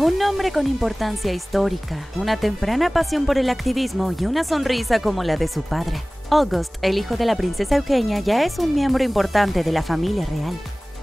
Un nombre con importancia histórica, una temprana pasión por el activismo y una sonrisa como la de su padre. August, el hijo de la princesa Eugenia, ya es un miembro importante de la familia real.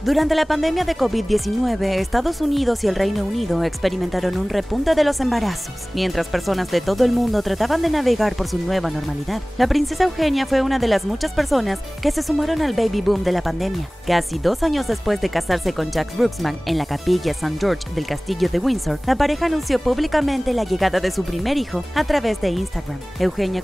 Durante la pandemia de COVID-19, Estados Unidos y el Reino Unido experimentaron un repunte de los embarazos, mientras personas de todo el mundo trataban de navegar por su nueva normalidad. La princesa Eugenia fue una de las muchas personas que se sumaron al baby boom de la pandemia. Casi dos años después de casarse con Jack Brooksman en la capilla St. George del castillo de Windsor, la pareja anunció públicamente la llegada de su primer hijo a través de Instagram. Eugenia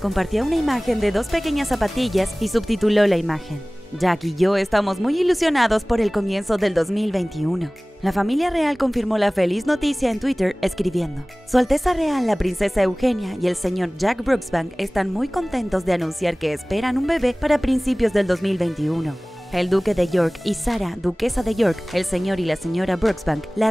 compartió una imagen de dos pequeñas zapatillas y subtituló la imagen. Jack y yo estamos muy ilusionados por el comienzo del 2021. La familia real confirmó la feliz noticia en Twitter escribiendo, Su Alteza Real, la princesa Eugenia y el señor Jack Brooksbank están muy contentos de anunciar que esperan un bebé para principios del 2021. El duque de York y Sara, duquesa de York, el señor y la señora Brooksbank, la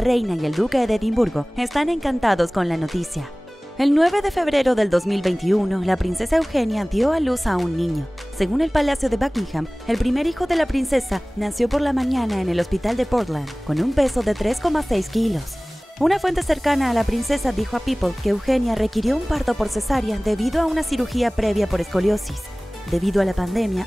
reina y el duque de Edimburgo, están encantados con la noticia. El 9 de febrero del 2021, la princesa Eugenia dio a luz a un niño. Según el Palacio de Buckingham, el primer hijo de la princesa nació por la mañana en el hospital de Portland, con un peso de 3,6 kilos. Una fuente cercana a la princesa dijo a People que Eugenia requirió un parto por cesárea debido a una cirugía previa por escoliosis. Debido a la pandemia,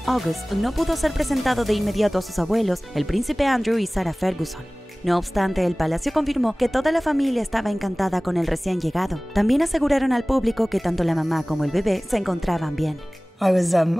August no pudo ser presentado de inmediato a sus abuelos, el príncipe Andrew y Sarah Ferguson. No obstante, el palacio confirmó que toda la familia estaba encantada con el recién llegado. También aseguraron al público que tanto la mamá como el bebé se encontraban bien. Um,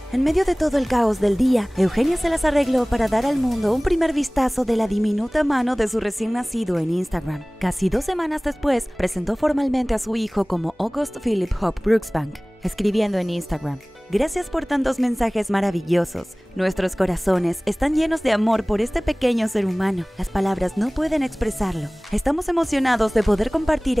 en medio de todo el caos del día, Eugenia se las arregló para dar al mundo un primer vistazo de la diminuta mano de su recién nacido en Instagram. Casi dos semanas después, presentó formalmente a su hijo como August Philip Hope Brooksbank, escribiendo en Instagram. Gracias por tantos mensajes maravillosos. Nuestros corazones están llenos de amor por este pequeño ser humano. Las palabras no pueden expresarlo. Estamos emocionados de poder compartir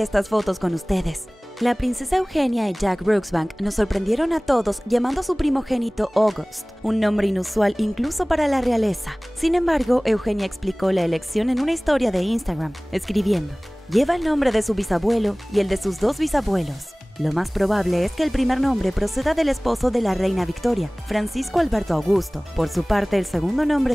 estas fotos con ustedes. La princesa Eugenia y Jack Brooksbank nos sorprendieron a todos llamando a su primogénito August, un nombre inusual incluso para la realeza. Sin embargo, Eugenia explicó la elección en una historia de Instagram, escribiendo, lleva el nombre de su bisabuelo y el de sus dos bisabuelos. Lo más probable es que el primer nombre proceda del esposo de la reina Victoria, Francisco Alberto Augusto. Por su parte, el segundo nombre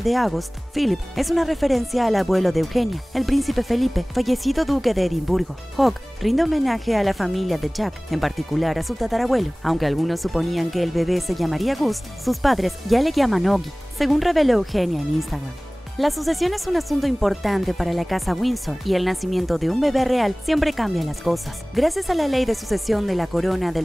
de August, Philip, es una referencia al abuelo de Eugenia, el príncipe Felipe, fallecido duque de Edimburgo. Hawk rinde homenaje a la familia de Jack, en particular a su tatarabuelo. Aunque algunos suponían que el bebé se llamaría Gus, sus padres ya le llaman Oggy, según reveló Eugenia en Instagram. La sucesión es un asunto importante para la casa Windsor y el nacimiento de un bebé real siempre cambia las cosas. Gracias a la ley de sucesión de la corona del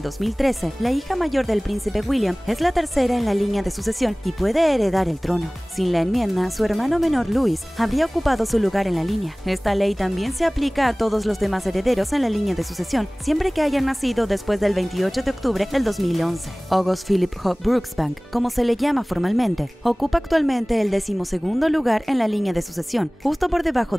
2013, la hija mayor del príncipe William es la tercera en la línea de sucesión y puede heredar el trono. Sin la enmienda, su hermano menor Louis habría ocupado su lugar en la línea. Esta ley también se aplica a todos los demás herederos en la línea de sucesión, siempre que hayan nacido después del 28 de octubre del 2011. August Philip Hope Brooksbank, como se le llama formalmente, ocupa actualmente el decimosegundo lugar en la línea de sucesión, justo por debajo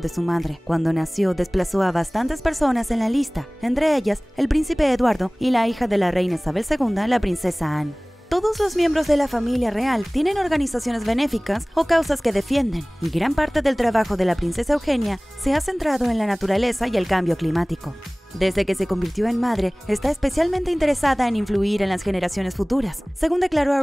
de su madre. Cuando nació, desplazó a bastantes personas en la lista, entre ellas el príncipe Eduardo y la hija de la reina Isabel II, la princesa Anne. Todos los miembros de la familia real tienen organizaciones benéficas o causas que defienden, y gran parte del trabajo de la princesa Eugenia se ha centrado en la naturaleza y el cambio climático. Desde que se convirtió en madre, está especialmente interesada en influir en las generaciones futuras, según declaró a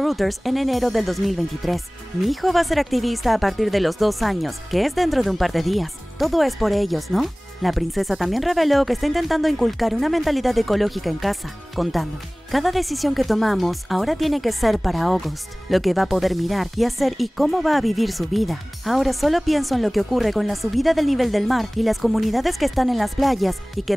Reuters en enero del 2023. Mi hijo va a ser activista a partir de los dos años, que es dentro de un par de días. Todo es por ellos, ¿no? La princesa también reveló que está intentando inculcar una mentalidad ecológica en casa, contando. Cada decisión que tomamos ahora tiene que ser para August, lo que va a poder mirar y hacer y cómo va a vivir su vida. Ahora solo pienso en lo que ocurre con la subida del nivel del mar y las comunidades que están en las playas y que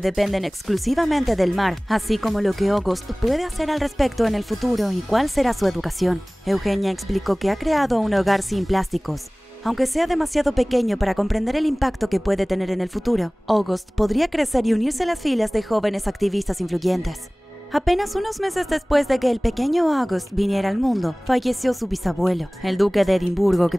dependen exclusivamente del mar, así como lo que August puede hacer al respecto en el futuro y cuál será su educación. Eugenia explicó que ha creado un hogar sin plásticos, aunque sea demasiado pequeño para comprender el impacto que puede tener en el futuro, August podría crecer y unirse a las filas de jóvenes activistas influyentes. Apenas unos meses después de que el pequeño August viniera al mundo, falleció su bisabuelo. El duque de Edimburgo, que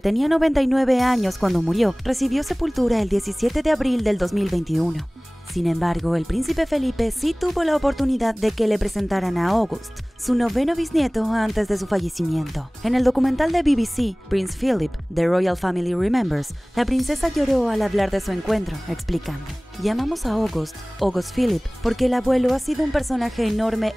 tenía 99 años cuando murió, recibió sepultura el 17 de abril del 2021. Sin embargo, el príncipe Felipe sí tuvo la oportunidad de que le presentaran a August, su noveno bisnieto antes de su fallecimiento. En el documental de BBC, Prince Philip, The Royal Family Remembers, la princesa lloró al hablar de su encuentro, explicando. Llamamos a August, August Philip, porque el abuelo ha sido un personaje enorme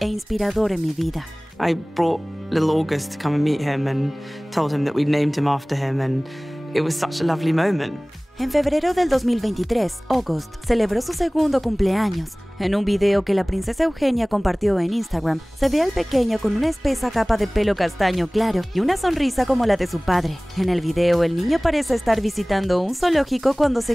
e inspirador en mi vida. I brought little August to come and meet him and told him that we'd named him after him and it was such a lovely moment. En febrero del 2023, August celebró su segundo cumpleaños. En un video que la princesa Eugenia compartió en Instagram, se ve al pequeño con una espesa capa de pelo castaño claro y una sonrisa como la de su padre. En el video, el niño parece estar visitando un zoológico cuando se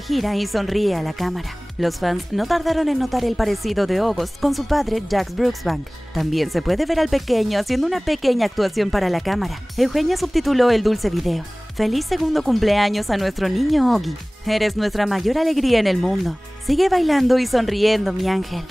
gira y sonríe a la cámara. Los fans no tardaron en notar el parecido de August con su padre Jax Brooksbank. También se puede ver al pequeño haciendo una pequeña actuación para la cámara. Eugenia subtituló el dulce video. Feliz segundo cumpleaños a nuestro niño Oggy. Eres nuestra mayor alegría en el mundo. Sigue bailando y sonriendo, mi ángel.